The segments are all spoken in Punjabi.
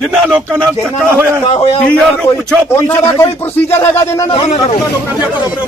ਜਿਨ੍ਹਾਂ ਲੋਕਾਂ ਨਾਲ ਧੱਕਾ ਹੋਇਆ ਡੀਆਰ ਨੂੰ ਪੁੱਛੋ ਉਹਨਾਂ ਦਾ ਕੋਈ। ਪ੍ਰੋਸੀਜਰ ਹੈਗਾ ਜਿਨ੍ਹਾਂ ਨਾਲ ਨਾ ਕਰੋ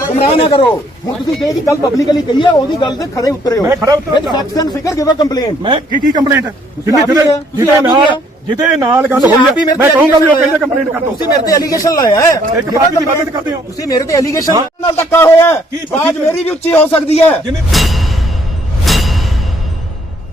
ਗੁੰਮਰਾਹ ਨਾ ਕਰੋ। ਹੁਣ ਤੁਸੀਂ ਜਿਹੜੀ ਗੱਲ ਪਬਲਿਕਲੀ ਕਹੀ ਹੈ ਉਹਦੀ ਗੱਲ ਤੇ ਖੜੇ ਉਤਰੇ ਹੋ। ਮੈਂ ਖੜਾ ਉਤਰਿਆ। With facts and figure give a complaint ਮੈਂ ਕੀ ਕੀ ਕੰਪਲੇਂਟ ਆਪ ਹੀ ਜਿਹਦੇ ਨਾਲ। ਜਿਹਦੇ ਨਾਲ ਗੱਲ ਹੋਈ ਹੀ ਮੈਂ ਕਹੂੰਗਾ ਵੀ ਉਹ ਕਹਿੰਦੇ ਕੰਪਲੇਂਟ ਕਰ ਤੁਸੀਂ ਮੇਰੇ ਤੇ ਐਲੀਗੇਸ਼ਨ ਲਾਇਆ ਹੈ। ਇੱਕ ਪਾਰਟੀ ਦੀ ਮਦਦ ਕਰਦੇ ਹੋ। ਤੁਸੀਂ ਮੇਰੇ ਤੇ ਐਲੀਗੇਸ਼ਨ ਨਾਲ ਧੱਕਾ ਹੋਇਆ ਹੈ। ਬਾਤ procedure? ਮੇਰੀ ਵੀ ਉੱਚੀ ਹੋ ਸਕਦੀ ਹੈ।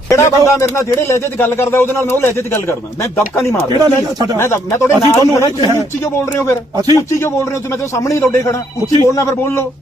ਜਿਹੜਾ ਬੰਦਾ ਮੇਰੇ ਨਾਲ ਜਿਹੜੇ ਲਹਿਜੇ 'ਚ ਗੱਲ ਕਰਦਾ ਉਹਦੇ ਨਾਲ ਮੈਂ ਉਹ ਲਹਿਜੇ 'ਚ ਗੱਲ ਕਰਦਾ। ਮੈਂ ਦਬਕਾ ਨਹੀਂ ਮਾਰਦਾ। ਕਿਹੜਾ ਲਹਿਜਾ ਸਾਡਾ? ਮੈਂ ਮੈਂ ਤੁਹਾਡੇ ਅਸੀਂ ਨਾਲ ਤੁਸੀਂ। ਉੱਚੀ ਕਿਉਂ ਬੋਲ ਰਹੇ ਹੋ ਫਿਰ? ਅਸੀਂ- ਉੱਚੀ ਕਿਉਂ ਬੋਲ ਰਹੇ ਹੋ? ਤੁਸੀਂ ਮੈਂ ਤਾਂ ਸਾਹਮਣੇ ਹੀ ਤੁਹਾਡੇ ਖੜਾ ਉੱਚੀ ਬੋਲਣਾ ਫਿਰ ਬੋਲ ਲਓ।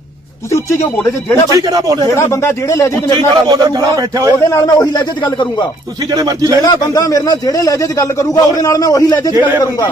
ਤੁਸੀਂ ਉੱਚੀ ਕਿਉਂ ਬੋਲ ਰਹੇ ਜੇ ਜਿਹੜਾ ਕਿਹੜਾ ਬੋਲ ਰਿਹਾ ਜਿਹੜਾ? ਬੰਦਾ ਜਿਹੜੇ ਲਹਿਜੇ 'ਚ ਮੇਰੇ ਨਾਲ ਗੱਲ? ਕਰੂਗਾ। ਉਹਦੇ ਨਾਲ ਮੈਂ ਉਹੀ ਲਹਿਜੇ 'ਚ ਗੱਲ ਕਰੂੰਗਾ। ਤੁਸੀਂ ਜਿਹੜੇ ਮਰਜ਼ੀ ਜਿਹੜਾ ਬੰਦਾ ਮੇਰੇ ਨਾਲ ਜਿਹੜੇ ਲਹਿਜੇ 'ਚ ਗੱਲ ਕਰੂਗਾ ਉਹਦੇ ਨਾਲ ਮੈਂ ਉਹੀ ਲਹਿਜੇ 'ਚ ਗੱਲ ਕਰੂੰਗਾ।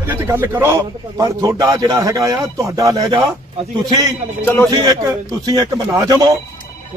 ਇਹਦੇ ਚ ਗੱਲ ਕਰੋ ਪਰ ਤੁਹਾਡਾ ਜਿਹੜਾ ਹੈਗਾ ਆ ਤੁਹਾਡਾ ਲਹਿਜਾ ਤੁਸੀਂ ਚਲੋ ਜੀ ਇੱਕ ਤੁਸੀਂ ਇੱਕ ਮੁਲਾਜ਼ਮ ਹੋ।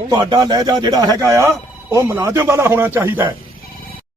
ਤੁਹਾਡਾ ਲਹਿਜਾ ਜਿਹੜਾ ਹੈਗਾ ਆ ਉਹ ਮੁਲਾਜ਼ਮ ਵਾਲਾ ਹੋਣਾ ਚਾਹੀਦਾ ਹੈ।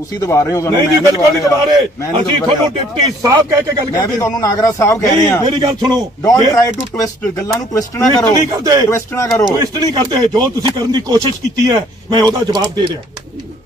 ਤੁਸੀਂ ਦਬਾ ਰਹੇ ਹੋ ਤੁਹਾਨੂੰ ਨਹੀਂ ਜੀ ਮੈਂ ਬਿਲਕੁਲ ਨਹੀਂ ਦਬਾ ਰਹੇ। ਮੈਂ ਅਸੀਂ ਤੁਹਾਨੂੰ। ਡਿਪਟੀ ਸਾਹਿਬ ਕਹਿ ਕੇ ਗੱਲ ਮੈਂ ਵੀ ਕਰਦੇ। ਤੁਹਾਨੂੰ ਨਾਗਰਾ ਸਾਹਿਬ ਕਹਿ ਰਿਹਾ। ਮੇਰੀ ਗੱਲ ਸੁਣੋ। ਡੋਨਟ ਟਰਾਈ ਟੂ ਟਵਿਸਟ ਗੱਲਾਂ ਨੂੰ ਟਵਿਸਟ ਨਾ ਕਰੋ। ਨਹੀਂ ਕਰਦੇ। ਟਵਿਸਟ ਨਾ ਕਰੋ। ਟਵਿਸਟ ਨਹੀਂ ਕਰਦੇ। ਜੋ ਤੁਸੀਂ ਕਰਨ ਦੀ ਕੋਸ਼ਿਸ਼ ਕੀਤੀ ਹੈ ਮੈਂ ਉਹਦਾ ਜਵਾਬ ਦੇ ਰਿਹਾ।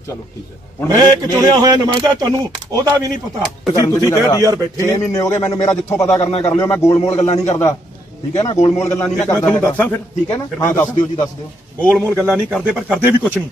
ਚਲੋ ਠੀਕ ਹੈ। ਮੈਂ ਇੱਕ ਚੁਣਿਆ ਹੋਇਆ ਨੁਮਾਇੰਦਾ ਤੁਹਾਨੂੰ ਉਹਦਾ ਵੀ ਨਹੀਂ ਪਤਾ। ਤੁਸੀਂ ਤੁਸੀਂ ਕਿਹਾ ਡੀਆਰ ਬੈਠੇ 6 ਨੇ। ਮਹੀਨੇ ਹੋ ਗਏ ਮੈਨੂੰ ਮੇਰਾ ਜਿੱਥੋਂ ਪਤਾ ਕਰਨਾ ਕਰ ਲਿਓ। ਮੈਂ ਗੋਲ-ਮੋਲ ਗੱਲਾਂ ਨਹੀਂ ਕਰਦਾ। ਠੀਕ ਹੈ ਨਾ? ਗੋਲ-ਮੋਲ ਗੱਲਾਂ ਨਹੀਂ ਮੈਂ ਮੈਂ ਕਰਦਾ ਤੁਹਾਨੂੰ ਹੈਗਾ। ਦੱਸਾਂ ਫਿਰ? ਠੀਕ ਹੈ ਨਾ? ਮੈਂ ਹਾਂ ਦੱਸ। ਦਿਓ ਜੀ ਦੱਸ ਦਿਓ। ਗੋਲ ਮੋਲ ਗੱਲਾਂ ਨਹੀਂ ਕਰਦੇ ਪਰ ਕਰਦੇ ਵੀ ਕੁਝ ਨਹੀਂ।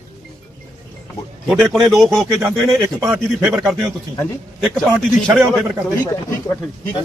ਤੁਹਾਡੇ ਕੋਲੇ ਲੋਕ ਹੋ ਕੇ ਜਾਂਦੇ ਨੇ ਇੱਕ ਪਾਰਟੀ ਦੀ ਫੇਵਰ ਕਰਦੇ ਹੋ ਤੁਸੀਂ। ਹਾਂਜੀ। ਇੱਕ ਪਾਰਟੀ ਦੀ ਸ਼ਰਿਆਂ ਫੇਵਰ ਕਰਦੇ ਹੋ। ਠੀਕ ਹੈ ਠੀਕ ਹੈ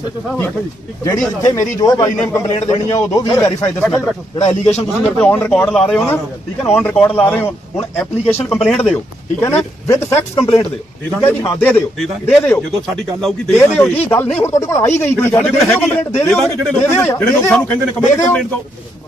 ਜਿਹੜੀ ਇੱਥੇ ਮੇਰੀ ਜੋ ਬਾਈ ਨੇਮ ਕੰਪਲੇਂਟ ਦੇਣੀ ਹੈ ਉਹ ਦੋ ਵੀ ਵੈਰੀਫਾਈ ਦਿਸ ਮੈਟਰ ਜਿਹੜਾ ਐਲੀਗੇਸ਼ਨ ਤੁਸੀਂ ਮੇਰੇ ਤੇ ਔਨ ਰਿਕਾਰਡ ਲਾ ਰਹੇ ਹੋ ਨਾ ਠੀਕ ਹੈ ਨਾ? ਔਨ ਰਿਕਾਰਡ ਲਾ ਰਹੇ ਹੋ। ਹੁਣ ਐਪਲੀਕੇਸ਼ਨ ਕੰਪਲੇਂਟ ਦਿਓ ਠੀਕ ਹੈ ਨਾ? ਵਿਦ ਫੈਕਟਸ ਕੰਪਲੇਂਟ ਦਿਓ ਠੀਕ ਹੈ ਜੀ? ਹਾਂ ਦੇ ਦਿਓ। ਦੇ ਦੇ ਦਿਓ। ਜਦੋਂ ਸਾਡੀ ਗੱਲ ਆਊਗੀ ਦੇ ਦਿਓ ਜੀ। ਗੱਲ ਨਹੀਂ ਹੁਣ ਤੁਹਾਡੇ ਕੋਲ ਆਈ ਗਈ ਕੋਈ ਗੱਲ ਦੇ ਦਿਓ ਕੰਪਲੇਂਟ ਦੇ ਦੇ ਦਿਓ। ਜਿਹੜੇ ਦੇ ਲੋਕ ਜਿਹੜੇ ਲੋਕ ਦੇ ਸਾਨੂੰ ਕਹਿੰਦੇ ਨੇ। ਕੰਪਲੇਂਟ ਦਿਓ।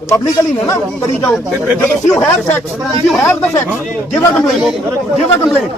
ਪਬਲਿਕਲੀ ਨਾ ਨਾ ਕਰੀ ਜਾਓ। If you have facts if you have the facts give a complaint give a complaint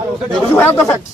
you have the facts.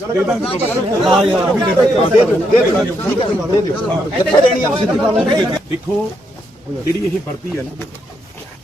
ਦੇਖੋ, ਜਿਹੜੀ ਇਹ ਵਰਦੀ ਹੈ ਨਾ,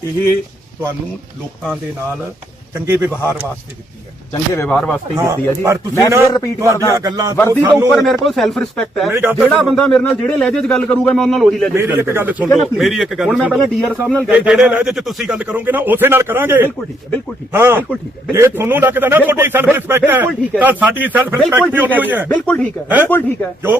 ਇਹ ਤੁਹਾਨੂੰ ਲੋਕਾਂ ਦੇ ਨਾਲ ਚੰਗੇ ਵਿਵਹਾਰ ਵਾਸਤੇ ਦਿੱਤੀ ਹੈ। ਚੰਗੇ ਵਿਵਹਾਰ ਵਾਸਤੇ ਹੀ ਹਾਂ, ਦਿੱਤੀ ਹੈ ਜੀ। ਪਰ ਤੁਸੀਂ ਮੈਂ ਨਾ ਫਿਰ ਰਿਪੀਟ ਤੁਹਾਡੀਆਂ ਕਰਦਾ ਗੱਲਾਂ ਤੋਂ ਵਰਦੀ ਤੋਂ ਸਾਨੂੰ- ਉੱਪਰ ਮੇਰੇ ਕੋਲ ਸੈਲਫ ਰਿਸਪੈਕਟ ਮੇਰੀ ਹੈ ਗੱਲ ਤਾਂ ਜਿਹੜਾ ਸੁਣੋ। ਬੰਦਾ ਮੇਰੇ ਨਾਲ ਜਿਹੜੇ ਲਹਿਜੇ 'ਚ ਗੱਲ ਕਰੂਗਾ ਮੈਂ ਉਹਨਾਂ ਨਾਲ ਉਹੀ ਲਹਿਜੇ 'ਚ ਮੇਰੀ ਇੱਕ ਗੱਲ। ਸੁਣ ਠੀਕ ਹੈ ਨਾ, ਲਓ please? ਮੇਰੀ ਇੱਕ ਗੱਲ ਹੁਣ ਮੈਂ ਸੁਣ। ਪਹਿਲਾਂ ਲਓ। ਡੀਆਰ ਸਾਹਿਬ ਨਾਲ ਇਹ ਗੱਲ ਜਿਹੜੇ ਕਰਦਾ ਲਹਿਜੇ 'ਚ ਤੁਸੀਂ ਗੱਲ ਕਰੋਗੇ ਨਾ ਉਸੇ ਨਾਲ ਕਰਾਂਗੇ। ਬਿਲਕੁਲ ਠੀਕ ਹੈ ਬਿਲਕੁਲ ਠੀਕ ਹੈ ਹਾਂ। ਬਿਲਕੁਲ ਠੀਕ ਹੈ ਜੇ ਠੀਕ ਹੈ। ਤੁਹਾਨੂੰ ਲੱਗਦਾ ਨਾ ਤੁਹਾਡੀ ਸੈਲਫ ਰਿਸਪੈਕਟ ਬਿਲਕੁਲ ਠੀਕ ਹੈ। ਹੈ ਤਾਂ ਸਾਡੀ ਸੈਲਫ ਬਿਲਕੁਲ ਰਿਸਪੈਕਟ ਵੀ ਠੀਕ ਹੋਣੀ ਹੈ? ਹੈ ਬਿਲਕੁਲ ਠੀਕ ਹੈ ਹੈਂ? ਬਿਲਕੁਲ ਠੀਕ ਹੈ। ਜੋ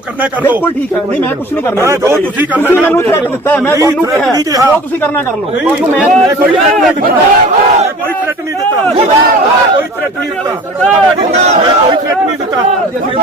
ਕਰਨਾ ਕਰ ਲਓ। ਬਿਲਕੁਲ ਠੀਕ ਹੈ। ਨਹੀਂ ਮੈਂ ਕੁਝ ਨਹੀਂ ਕਰਨਾ। ਹਾਂ, ਜੋ ਤੁਸੀਂ ਕਰਨਾ ਤੁਸੀਂ ਮੈਨੂੰ। ਥ੍ਰੈਟ ਦਿੱਤਾ ਹੈ, ਮੈਂ ਨਹੀਂ, ਤੁਹਾਨੂੰ threat ਨਹੀਂ ਕਿਹਾ। ਕਿਹਾ। ਜੋ ਤੁਸੀਂ ਕਰਨਾ ਕਰ ਲਓ। ਤੁਹਾਨੂੰ ਮੈਂ ਕੋਈ ਥ੍ਰੈਟ ਨਹੀਂ ਦਿੱਤਾ। ਕੋਈ ਥ੍ਰੈਟ ਨਹੀਂ ਦਿੱਤਾ। ਮੈਂ ਕੋਈ ਥ੍ਰੈਟ ਨਹੀਂ ਦਿੱਤਾ। ਨਹੀਂ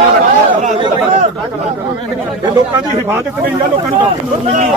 ਇਹ ਲੋਕਾਂ ਦੀ ਹਿਫਾਜ਼ਤ ਲਈ ਆ ਲੋਕਾਂ ਨੂੰ ਲੋੜ ਨਹੀਂ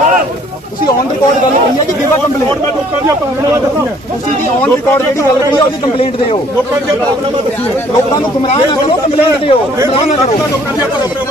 ਤੁਸੀਂ ਔਨ ਰਿਕਾਰਡ ਗੱਲ ਕਹੀ ਹੈ ਕਿ ਗਿਵਾ ਹੋਰ ਕੰਪਲੇਂਟ ਮੈਂ ਲੋਕਾਂ ਦੀਆਂ ਭਾਵਨਾਵਾਂ ਦੱਸੀਆਂ ਤੁਸੀਂ ਜੀ ਔਨ ਰਿਕਾਰਡ ਜਿਹੜੀ ਗੱਲ ਕਹੀ ਹੈ ਉਹਦੀ ਕੰਪਲੇਂਟ ਦਿਓ। ਲੋਕਾਂ ਦੀਆਂ ਭਾਵਨਾਵਾਂ ਦੱਸੀਆਂ ਲੋਕਾਂ ਨੂੰ ਗੁੰਮਰਾਹ ਨਾ ਕਰੋ ਕੰਪਲੇਂਟ ਦਿਓ। ਗੁੰਮਰਾਹ ਨਾ ਕਰੋ।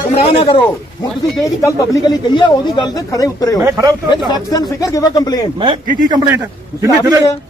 ਗੁੰਮਰਾਹ ਨਾ ਕਰੋ। ਹੁਣ ਤੁਸੀਂ ਜਿਹੜੀ ਗੱਲ ਪਬਲਿਕਲੀ ਕਹੀ ਹੈ ਉਹਦੀ ਗੱਲ ਤੇ ਖੜੇ ਉਤਰੇ ਹੋ। ਮੈਂ ਖੜਾ ਉਤਰਿਆ। With facts and figure give a complaint ਮੈਂ ਕੀ ਕੀ ਕੰਪਲੇਂਟ ਜਿੰਨੇ ਹੀ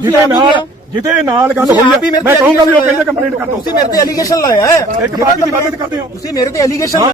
ਜਿਹਦੇ ਨਾਲ। ਜਿਹਦੇ ਨਾਲ ਗੱਲ ਹੋਈ ਹੀ ਮੈਂ ਕਹੂੰਗਾ ਵੀ ਉਹ ਕਹਿੰਦੇ ਕੰਪਲੇਂਟ ਕਰ ਦਿਓ ਤੁਸੀਂ ਮੇਰੇ ਤੇ ਐਲੀਗੇਸ਼ਨ ਲਾਇਆ ਹੈ। ਇੱਕ ਪਾਰਟੀ ਦੀ ਮਦਦ ਕਰਦੇ ਹੋ। ਤੁਸੀਂ ਮੇਰੇ ਤੇ ਐਲੀਗੇਸ਼ਨ